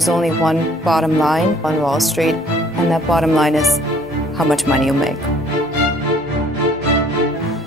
There's only one bottom line on Wall Street, and that bottom line is how much money you make.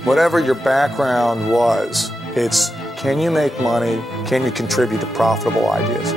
Whatever your background was, it's can you make money? Can you contribute to profitable ideas?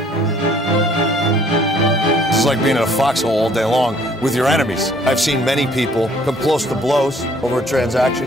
It's like being in a foxhole all day long with your enemies. I've seen many people come close to blows over a transaction.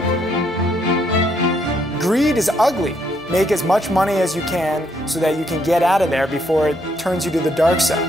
Greed is ugly. Make as much money as you can so that you can get out of there before it turns you to the dark side.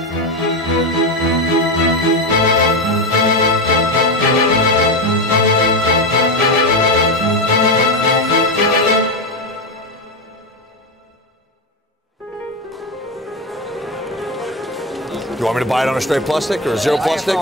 Do you want me to buy it on a straight plus tick or a zero plus tick?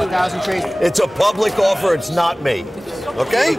It's a public offer, it's not me. Okay?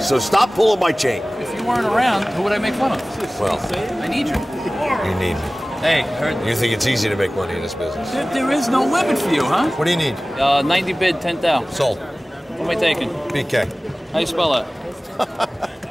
So stop pulling my chain. Weren't around, who would I make fun of? Well, I need you. you need me. Hey, heard You think it's easy to make money in this business? there, there is no limit for you, huh? What do you need? Uh, 90 bid, 10 thou. Sold. What am I taking? BK. How you spell that?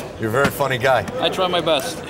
You're a very funny guy. I try my best.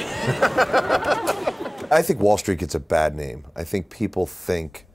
I think Wall Street gets a bad name. I think people think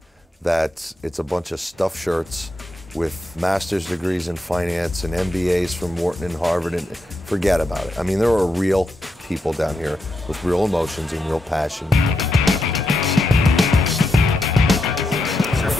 that it's a bunch of stuffed shirts with master's degrees in finance and MBAs from Wharton and Harvard, and forget about it. I mean, there are real people down here with real emotions and real passion.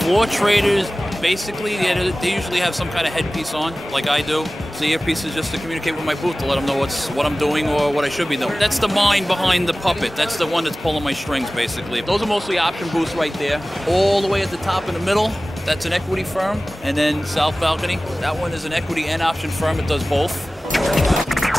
Floor traders, basically, they, usually have some kind of headpiece on, like I do. So the earpiece is just to communicate with my booth to let them know what's what I'm doing or what I should be doing. That's the mind behind the puppet. That's the one that's pulling my strings, basically. Those are mostly option booths right there. All the way at the top in the middle, that's an equity firm. And then South Balcony, that one is an equity and option firm. It does both.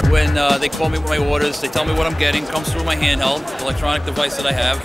When uh, they call me with my orders, they tell me what I'm getting, comes through my handheld, electronic device that I have,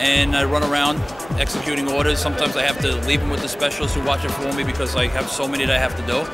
and I run around executing orders. Sometimes I have to leave them with the specialists who watch it for me because I have so many that I have to do.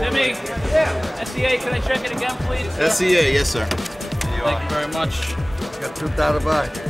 Timmy, yeah. SEA, can I check it again, please? SEA, yes, sir. Thank you very much. Got two to buy.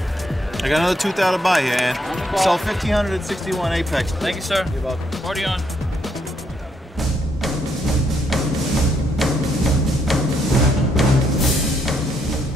I got another two to buy here, and sell 1561 Apex. Thank you, sir. You're welcome. Party on.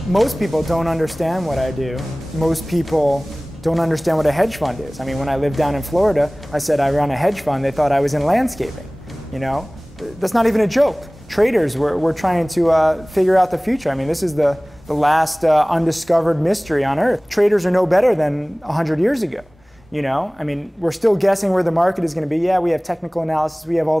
Most people don't understand what I do. Most people don't understand what a hedge fund is. I mean, when I lived down in Florida, I said I run a hedge fund. They thought I was in landscaping. You know, that's not even a joke. Traders, we're, we're trying to uh, figure out the future. I mean, this is the, the last uh, undiscovered mystery on earth. Traders are no better than 100 years ago. You know, I mean, we're still guessing where the market is going to be. Yeah, we have technical analysis, we have all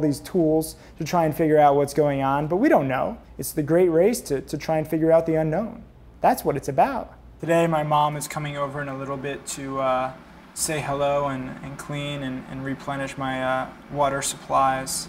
these tools to try and figure out what's going on, but we don't know. It's the great race to, to try and figure out the unknown. That's what it's about. Today, my mom is coming over in a little bit to uh, say hello and, and clean and, and replenish my uh, water supplies.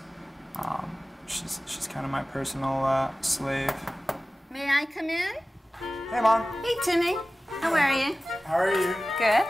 Um, she's she's kind of my personal uh, slave. May I come in? Hey, mom. Hey, Timmy. How are you? How are you? Good.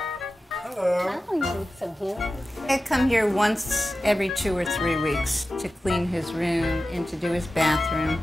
Hello. I come here once every two or three weeks to clean his room and to do his bathroom.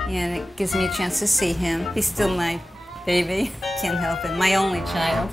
And it gives me a chance to see him. He's still my baby. Can't help it. My only child.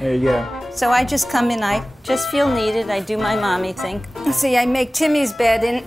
There you go. So I just come in, I just feel needed. I do my mommy thing. See, I make Timmy's bed, and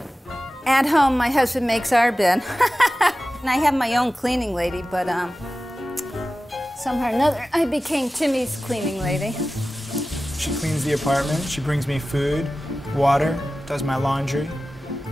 at home, my husband makes our bed. and I have my own cleaning lady, but um, somehow or another, I became Timmy's cleaning lady. She cleans the apartment. She brings me food, water, does my laundry.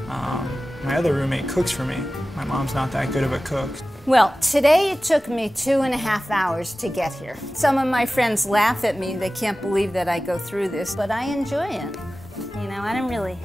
Um, my other roommate cooks for me. My mom's not that good of a cook. Well, today it took me two and a half hours to get here. Some of my friends laugh at me. They can't believe that I go through this, but I enjoy it. You know, I don't really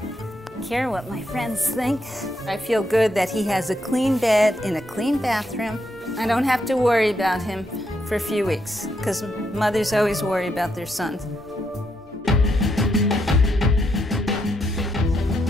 care what my friends think. I feel good that he has a clean bed in a clean bathroom. I don't have to worry about him for a few weeks because mothers always worry about their sons.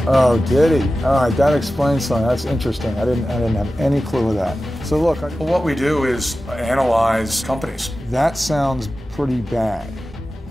Oh, did he? All right, that explains something. That's interesting. I didn't, I didn't have any clue of that. So look, I, Well, what we do is analyze companies that sounds pretty bad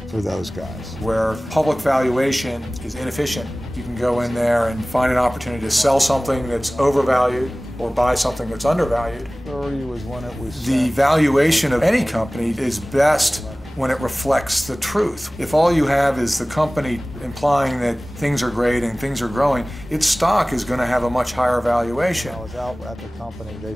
for those guys. where public valuation is inefficient. You can go in there and find an opportunity to sell something that's overvalued or buy something that's undervalued. 30 was when it was The valuation of any company is best when it reflects the truth. If all you have is the company implying that things are great and things are growing, its stock is going to have a much higher valuation. I was out at the company. They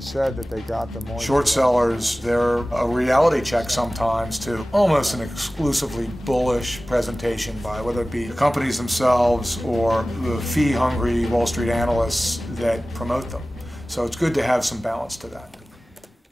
said that they got the moisture. Short sellers, they're a reality check sometimes to almost an exclusively bullish presentation by whether it be the companies themselves or the fee hungry Wall Street analysts that promote them. So it's good to have some balance to that.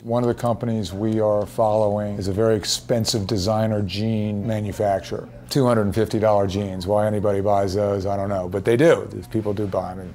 One of the companies we are following is a very expensive designer jean manufacturer. $250 jeans. Why anybody buys those, I don't know, but they do. People do buy them.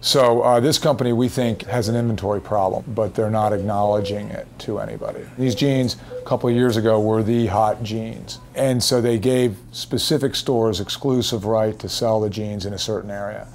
So uh, this company we think has an inventory problem, but they're not acknowledging it to anybody. These jeans a couple of years ago were the hot jeans, and so they gave specific stores exclusive right to sell the jeans in a certain area.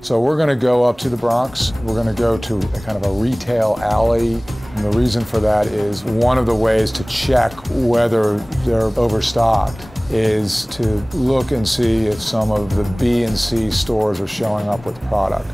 So we're going to go up to the Bronx. We're going to go to kind of a retail alley. And the reason for that is one of the ways to check whether they're overstocked is to look and see if some of the B and C stores are showing up with product.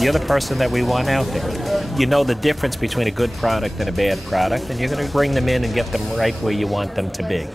You're the person that we want out there. You know the difference between a good product and a bad product, and you're going to bring them in and get them right where you want them to be.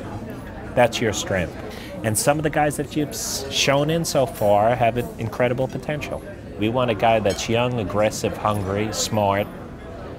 That's your strength. And some of the guys that you've shown in so far have incredible potential. We want a guy that's young, aggressive, hungry, smart,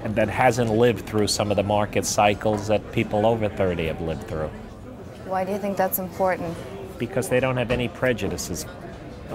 and that hasn't lived through some of the market cycles that people over 30 have lived through. Why do you think that's important? Because they don't have any prejudices.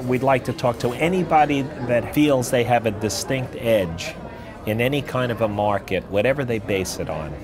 We'd like to talk to anybody that feels they have a distinct edge in any kind of a market, whatever they base it on.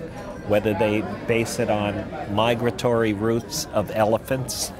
Whether they base it on migratory routes of elephants,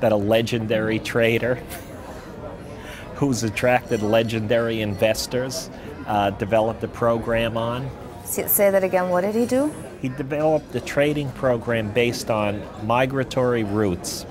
that a legendary trader who's attracted legendary investors uh, developed a program on. Say that again. What did he do? He developed a trading program based on migratory routes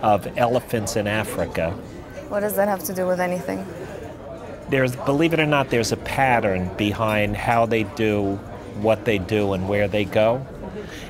of elephants in Africa. What does that have to do with anything? There's, believe it or not, there's a pattern behind how they do what they do and where they go.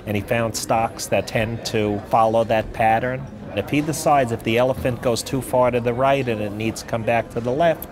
And he found stocks that tend to follow that pattern. And if he decides if the elephant goes too far to the right and it needs to come back to the left,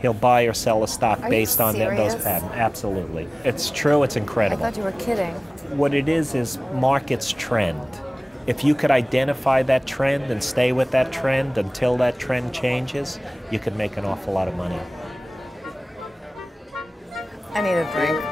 he'll buy or sell a stock Are based on the, those patterns. Absolutely. It's true, it's incredible. I thought you were kidding. What it is is markets trend. If you could identify that trend and stay with that trend until that trend changes, you could make an awful lot of money. I need a drink.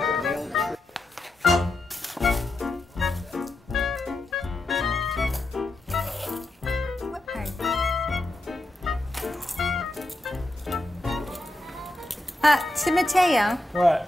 Timoteo, What?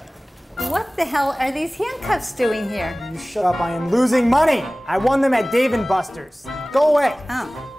what the hell are these handcuffs doing here? You shut up. I am losing money. I won them at Dave and Buster's. Go away. Oh,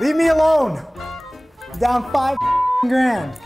Leave me alone. Down five grand.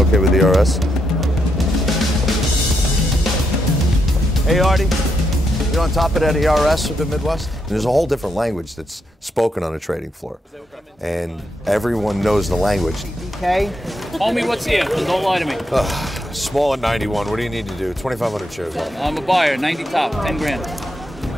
Okay with the RS? Hey, Artie. You on top of that ERS of the Midwest? There's a whole different language that's spoken on a trading floor. And everyone knows the language. Okay. Homie, what's here? And don't lie to me. Small at 91, what do you need to do? 2,500 shares. I'm a buyer, 90 top, 10 grand.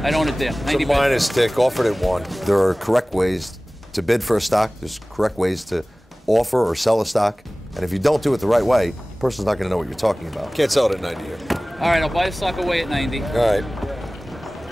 I don't own it there, It's 90 a bid. minus tick, offered at one. There are correct ways to bid for a stock. There's correct ways to offer or sell a stock. And if you don't do it the right way, the person's not going to know what you're talking about. Can't sell it at 90 here. All right, I'll buy the stock away at 90, All right,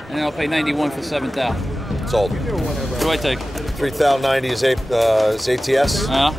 and then I'll pay 91 for 7,000. sold. What do I take? 3,090 is, a, uh, is ATS, Uh,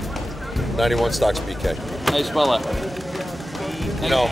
91 stocks BK. how you spell that? No.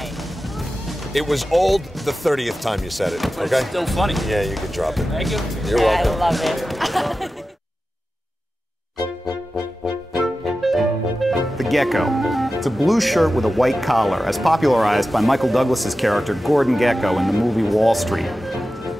It was old the 30th time you said it, But okay? It's still funny. Yeah, you can drop it. Thank you. You're welcome. love it. The Gecko. It's a blue shirt with a white collar, as popularized by Michael Douglas's character Gordon Gekko in the movie Wall Street.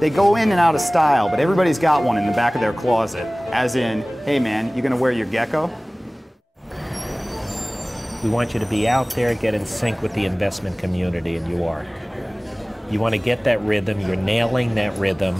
They go in and out of style, but everybody's got one in the back of their closet. As in, hey man, you gonna wear your gecko? We want you to be out there, get in sync with the investment community, and you are. You want to get that rhythm, you're nailing that rhythm,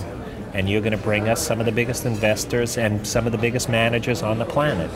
and you're going to bring us some of the biggest investors and some of the biggest managers on the planet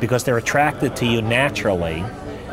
because they're attracted to you naturally.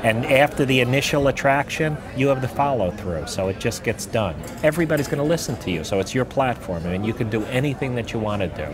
And after the initial attraction, you have the follow through, so it just gets done. Everybody's going to listen to you, so it's your platform, I mean, you can do anything that you want to do.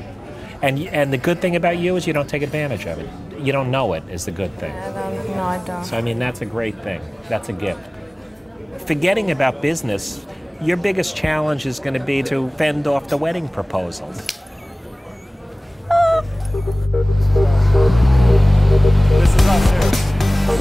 And, and the good thing about you is you don't take advantage of it. You don't know it is the good thing. No, I don't. So, I mean, that's a great thing. That's a gift. Forgetting about business, your biggest challenge is going to be to fend off the wedding proposal.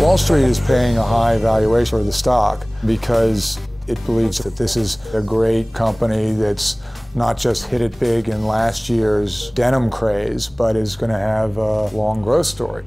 Wall Street is paying a high valuation for the stock because it believes that this is a great company that's not just hit it big in last year's denim craze, but is going to have a long growth story.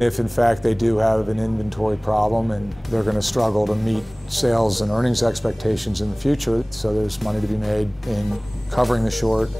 If in fact they do have an inventory problem and they're going to struggle to meet sales and earnings expectations in the future, so there's money to be made in covering the short,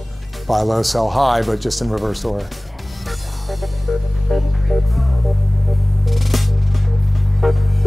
buy low, sell high, but just in reverse order.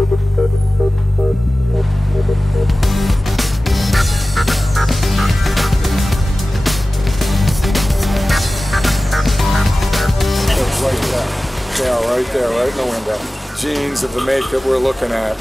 Yeah, right there, right in the window. Jeans of the make that we're looking at.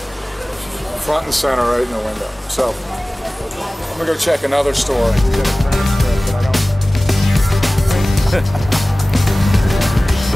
Front and center right in the window. So, I'm gonna go check another store.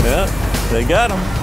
yeah, they got them.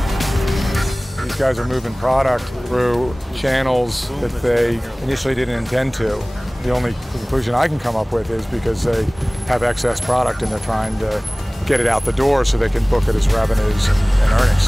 Guys are moving product through channels that they initially didn't intend to. The only conclusion I can come up with is because they have excess product and they're trying to get it out the door so they can book it as revenues and earnings.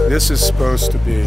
This is supposed to be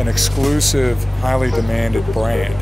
an exclusive, highly demanded brand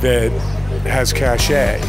that has cachet.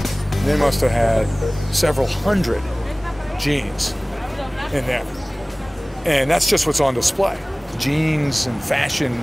They must have had several hundred jeans in there. And that's just what's on display. Jeans and fashion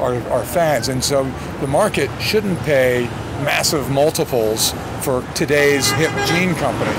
are, are fads. And so the market shouldn't pay massive multiples for today's hip jean company.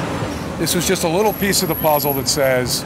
This was just a little piece of the puzzle that says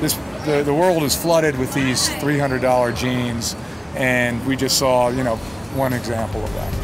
this, the, the world is flooded with these $300 jeans, and we just saw, you know, one example of that.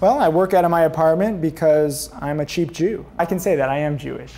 Well, I work out of my apartment because I'm a cheap Jew. I can say that I am Jewish.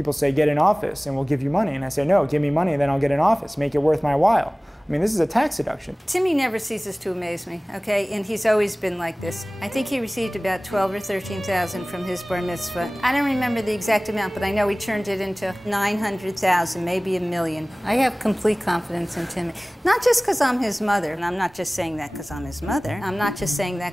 People say, get an office and we'll give you money. And I say, no, give me money and then I'll get an office. Make it worth my while. I mean, this is a tax deduction. Timmy never ceases to amaze me, okay? And he's always been like this. I think he received about 12 or 13,000 from his bar mitzvah. I don't remember the exact amount, but I know he turned it into 900,000, maybe a million. I have complete confidence in Timmy. Not just because I'm his mother, and I'm not just saying that because I'm his mother. I'm not just saying that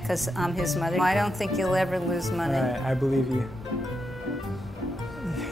because I'm his mother. I don't think you'll ever lose money. Right, I believe you.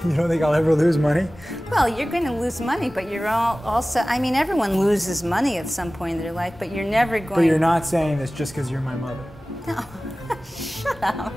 You don't think I'll ever lose money? Well, you're going to lose money, but you're all also, I mean, everyone loses money at some point in their life, but you're never going But you're not saying this just because you're my mother. No. Shut up.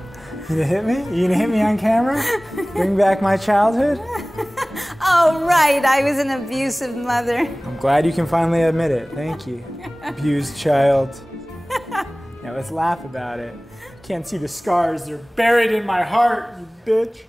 You gonna hit me? You gonna hit me on camera? Bring back my childhood? Oh, right. I was an abusive mother. I'm glad you can finally admit it. Thank you. Abused child. Now let's laugh about it. Can't see the scars. They're buried in my heart, you bitch.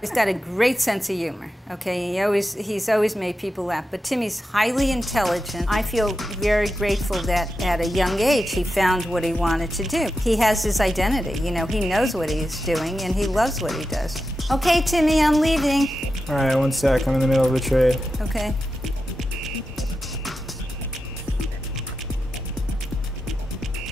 He's got a great sense of humor. Okay, he always he's always made people laugh. But Timmy's highly intelligent. I feel very grateful that at a young age he found what he wanted to do. He has his identity. You know, he knows what he's doing and he loves what he does. Okay, Timmy, I'm leaving. All right, one sec. I'm in the middle of a trade. Okay.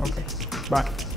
Okay. Bye.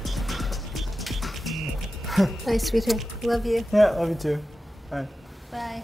Bye, sweetheart. Love you. Yeah, love you too. Bye. Bye.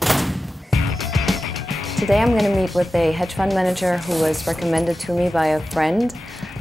Today I'm going to meet with a hedge fund manager who was recommended to me by a friend.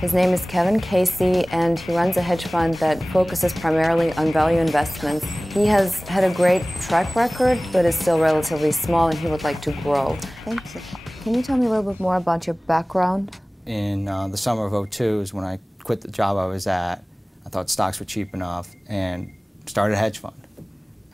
His name is Kevin Casey and he runs a hedge fund that focuses primarily on value investments. He has had a great track record but is still relatively small and he would like to grow. Thank you. Can you tell me a little bit more about your background? In uh, the summer of 02 is when I quit the job I was at. I thought stocks were cheap enough and started a hedge fund.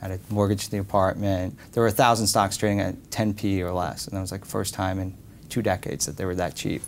Had a mortgage to the apartment. There were a thousand stocks trading at 10p or less, and that was like the first time in two decades that they were that cheap.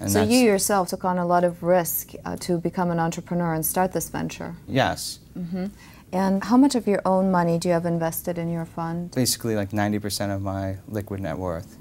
And so you yourself took on a lot of risk uh, to become an entrepreneur and start this venture. Yes, hmm And how much of your own money do you have invested in your fund? basically like 90% of my liquid net worth.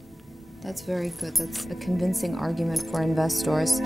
That's very good. That's a convincing argument for investors.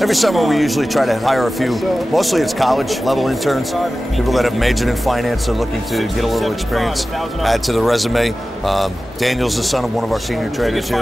Every summer, we usually try to hire a few. Mostly, it's college level interns, people that have majored in finance are looking to get a little experience, add to the resume. Um, Daniel's the son of one of our senior traders here.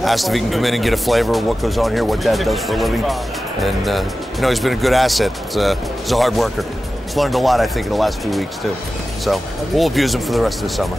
Asked if he can come in and get a flavor of what goes on here, what Dad does for a living, and uh, you know he's been a good asset. Uh, he's a hard worker. He's learned a lot, I think, in the last few weeks too. So we'll abuse him for the rest of the summer.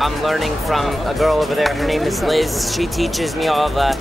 I'm learning from a girl over there. Her name is Liz. She teaches me all the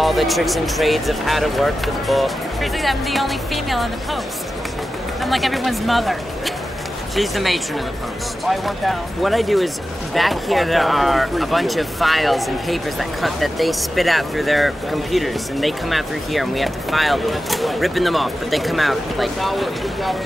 all the tricks and trades of how to work the book. Basically, I'm the only female in the post. I'm like everyone's mother. She's the matron of the post. What I do is back here there are a bunch of files and papers that cut that they spit out through their computers and they come out through here and we have to file them, ripping them off, but they come out like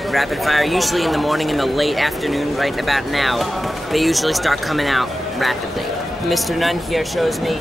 rapid fire, usually in the morning in the late afternoon, right about now. They usually start coming out rapidly. Mr. Nunn here shows me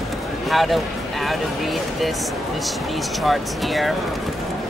how to how to read this, this these charts here.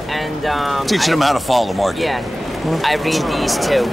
And um, Teaching I- him how to follow the market. Yeah, I read these too.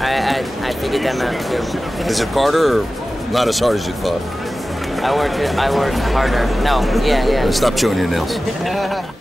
I, I, I figured them out too. Is it harder or not as hard as you thought? I work I work harder. No, yeah, yeah. Stop chewing your nails.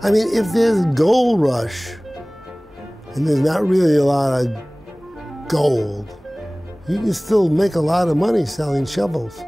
I mean, if there's gold rush and there's not really a lot of gold, you can still make a lot of money selling shovels.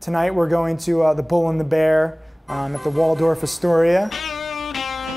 Tonight we're going to uh, the Bull and the Bear um, at the Waldorf Astoria.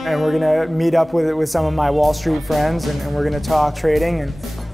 And we're going to meet up with, with some of my Wall Street friends and, and we're going to talk trading and,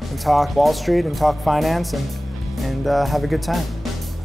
and talk Wall Street and talk finance and, and uh, have a good time.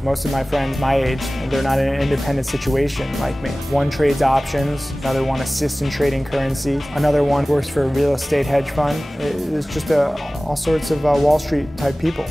Most of my friends my age, they're not in an independent situation like me. One trades options, another one assists in trading currency, another one works for a real estate hedge fund. It's just uh, all sorts of uh, Wall Street type people.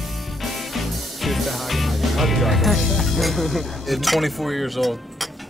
At 24 years old.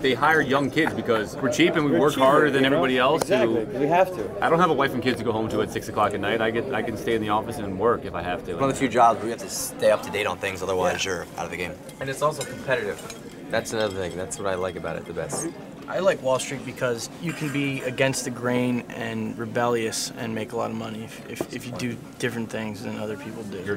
They hire young kids because we're cheap and we We're work cheaper, harder than you know? everybody else. Exactly, who- we have to. I don't have a wife and kids to go home to at six o'clock at night. I get I can stay in the office and work if I have to. One of the few jobs where you have to stay up to date on things, otherwise you're out of the game. And it's also competitive. That's another thing. That's what I like about it the best. I like Wall Street because you can be against the grain and rebellious and make a lot of money if, if, if you do different things than other people do. Your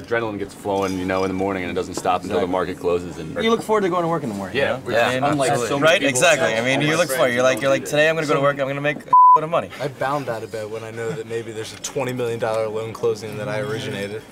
adrenaline gets flowing, you know, in the morning and it doesn't stop until the market closes. And You look forward to going to work in the morning. Yeah, you know? yeah, And unlike so many Right? Exactly. I mean, you look forward. You're like, you're like, today I'm gonna go to work. I'm gonna make a lot of money. I bound out of bed when I know that maybe there's a $20 million loan closing that I originated.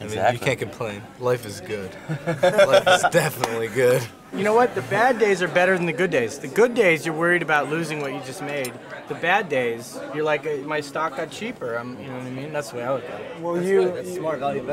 I mean, you can't complain. Life is good. Life is definitely good. You know what? The bad days are better than the good days. The good days, you're worried about losing what you just made. The bad days, you're like, "Uh, my stock got cheaper. I'm, you know what I mean? That's the way I look at it. Well, you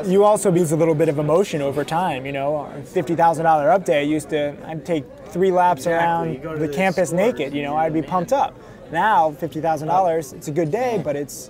you also use a little bit of emotion over time. You know, fifty thousand dollar update. I used to I'd take three laps Exactly. Around the the campus naked. You know, I'd be pumped up. Now fifty thousand dollars, it's a good day, but it's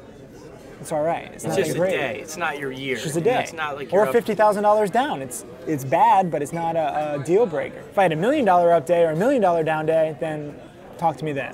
it's all right. It's, It's nothing just a great. day. It's not your year. It's just a day. It's not like you're or fifty thousand dollars down. It's it's bad, but it's not a, a deal breaker. If I had a million dollar up day or a million dollar down day, then talk to me then.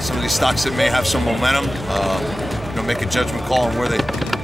Some of these stocks that may have some momentum, uh, you know, make a judgment call on where they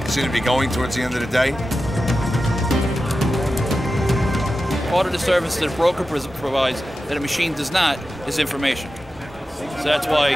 seem to be going towards the end of the day. Part of the service that a broker pres- provides that a machine does not is information. So that's why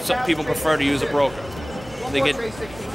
some people prefer to use a broker. They get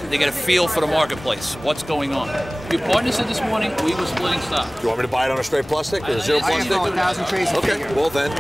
they get a feel for the marketplace, what's going on. Your partner said this morning we were splitting stock. Do you want me to buy it on a straight plus tick or zero I- I plastic? thousand trades Okay, well then,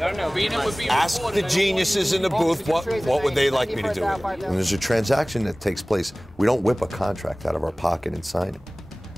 I don't know. Being it would be ask the geniuses in the booth what, what would they like me to do with it. When there's a transaction that takes place, we don't whip a contract out of our pocket and sign it.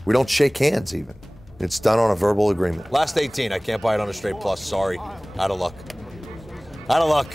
We don't shake hands even. It's done on a verbal agreement. Last 18, I can't buy it on a straight plus. Sorry, out of luck. Out of luck.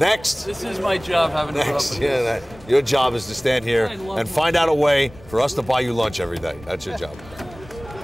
Next. This is my job having to put Next. with Yeah, that, your job is to stand here and find out a way for us to buy you lunch every day. That's your job.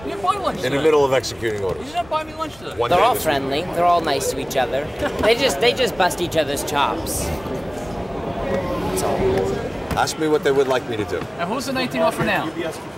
You didn't buy lunch In the middle of executing orders. You didn't buy me lunch today. One They're all this week. friendly. They're all nice to each other. they just they just bust each other's chops. That's all. Ask me what they would like me to do. And who's the 19 offer now?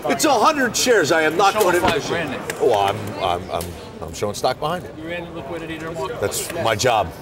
It's hundred shares. I am not going to. into the five grand machine. Oh, I'm, I'm, I'm, I'm showing stock behind it. You're in liquidity to. That's my job.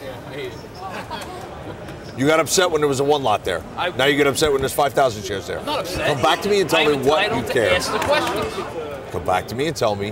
You got upset when there was a one lot there. I- now you get upset when there's 5,000 shares there. I'm not upset. Come back to me and tell me what you care. Ask the questions. Come back to me and tell me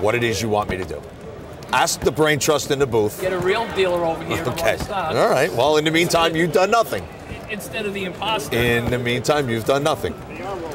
what it is you want me to do. Ask the brain trust in the booth. Get a real dealer over here. Okay. All right. Well, in the meantime, you've done nothing. Instead of the imposter. In the meantime, you've done nothing.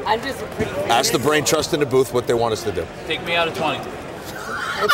I'm just pretty. Ask the brain trust in the booth what they want us to do. Take me out of 20.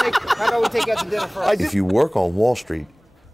Take, how about we take you out to dinner first? If you work on Wall Street,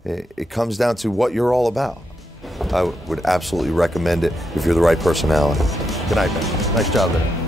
it, it comes down to what you're all about. I would absolutely recommend it if you're the right personality. Good night, man. Nice job there.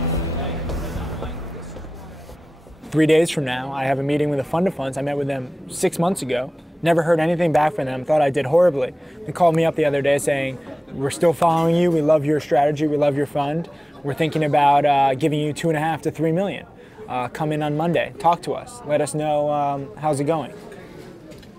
Three days from now, I have a meeting with a fund of funds. I met with them six months ago. Never heard anything back from them. Thought I did horribly. They called me up the other day saying, "We're still following you. We love your strategy. We love your fund. We're thinking about uh, giving you two and a half to three million. Uh, come in on Monday. Talk to us. Let us know um, how's it going."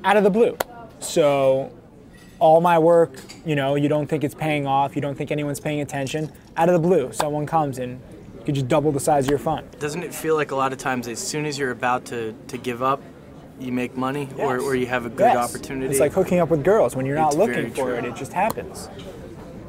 Out of the blue. So all my work, you know, you don't think it's paying off. You don't think anyone's paying attention. Out of the blue, someone comes and you could just double the size of your fund. Doesn't it feel like a lot of times as soon as you're about to, to give up, you make money or, or you have a good Yes. opportunity? It's like hooking up with girls. When you're not It's looking for true. it, it just happens.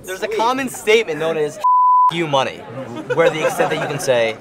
There's a common statement known as you money, where the extent that you can say,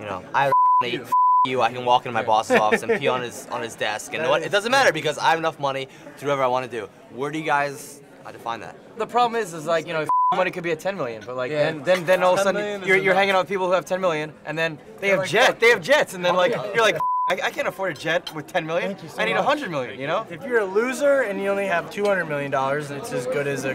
you know, I eat you, I can walk into my boss's office and pee on his on his desk, and what? It doesn't matter because I have enough money to do whatever I want to do. Where do you guys I define that? The problem is, is like you know, money could be at 10 million, but like Yeah. then, then, then all of a sudden million is you're, you're hanging out with people who have 10 million, and then they have like, jet, fuck they have jets, and then like yeah. you're like, I, I can't afford a jet with 10 million. so I need much. 100 million. You know, if you're a loser and you only have 200 million dollars, it's as good as a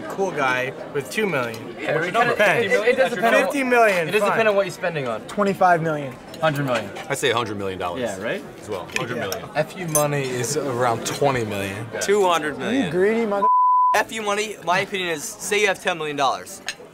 cool guy with 2 million. Yeah, what's your it, number? it, it, it does depend 50 million, It does depend on what you're spending on. 25 million. 100 million. I say 100 million dollars. Yeah, right? As well, 100 million. FU money is around 20 million. 200 You greedy mother. FU money, my opinion is, say you have $10 million.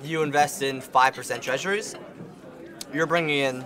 You invest in 5% treasuries. You're bringing in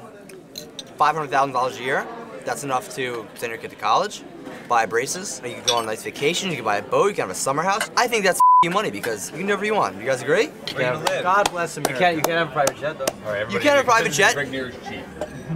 $500,000 a year. That's enough to send your kid to college, buy braces. You can go on a nice vacation. You can buy a boat. You can have a summer house. I think that's you money because you can do whatever you want. You guys agree? God bless America. You can't, you can't have a private jet though. You can't have a private jet,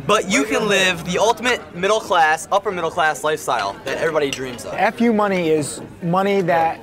but you can live the ultimate middle class, upper middle class lifestyle that everybody dreams of. FU money is money that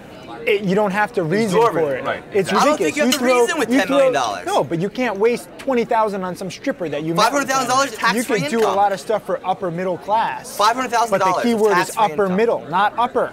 it, you don't have to reason for it. Right, It's exactly. I don't think you have to throw- reason with you $10 million No, but you can't waste twenty thousand on some stripper that you. met with. $500,000 tax-free You can do a lot of stuff for upper middle class. 500,000 But the key word is upper income. middle, not upper.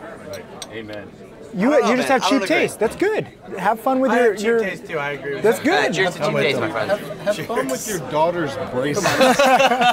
Amen. You, know, you just man. have I don't cheap agree. taste. That's good. Have fun with I your have cheap your. taste too. I agree with That's that. good. cheers to cheap taste, my friend. Have, have fun with your daughter's bracelet.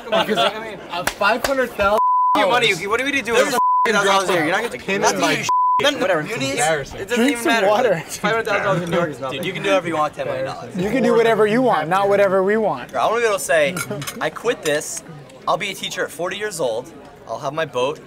Because I mean, Five hundred thousand. your money. What do we do with $500,000 a year? You're not gonna Pin not in to my use None, whatever. Munis, Embarrassing. it doesn't Drink even some matter. water. Five hundred thousand dollars in New York is nothing. Dude, you can do whatever you want $10 million. You can do whatever you want, not whatever we want. I want to be able to say, I quit this. I'll be a teacher at 40 years old. I'll have my boat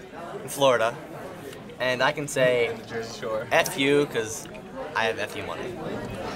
in Florida, and I can say, "F you," because I have FU money.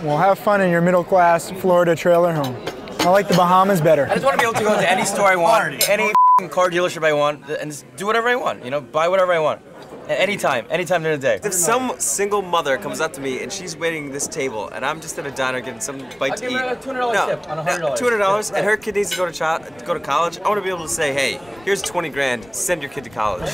Well, have fun in your middle class Florida trailer home. I like the Bahamas better. I just want to be able to go to any store I want, any car dealership I want, and just do whatever I want. You know, buy whatever I want, at any time, any time during the day. If some single mother comes up to me and she's waiting this table and I'm just at a diner getting some bite I'll to give eat, her a $200 tip on $100. two hundred dollars, and her kid needs to go to child, go to college. I want to be able to say, hey, here's twenty grand, send your kid to college.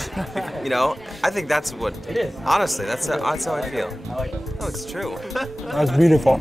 you know, I think that's what. It is. Honestly, that's how, that's how I feel. No, it's true. That's beautiful.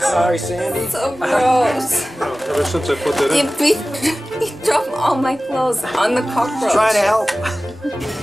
Sorry, Sandy. So gross. Ever since I put that He in. beat, he dropped all my clothes on the cockroach. Trying to help.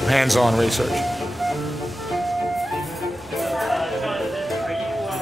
Hands-on research.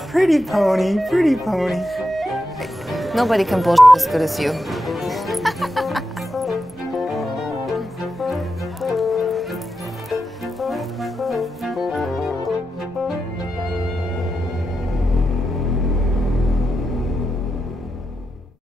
Pretty pony, pretty pony. Nobody can bullshit as good as you.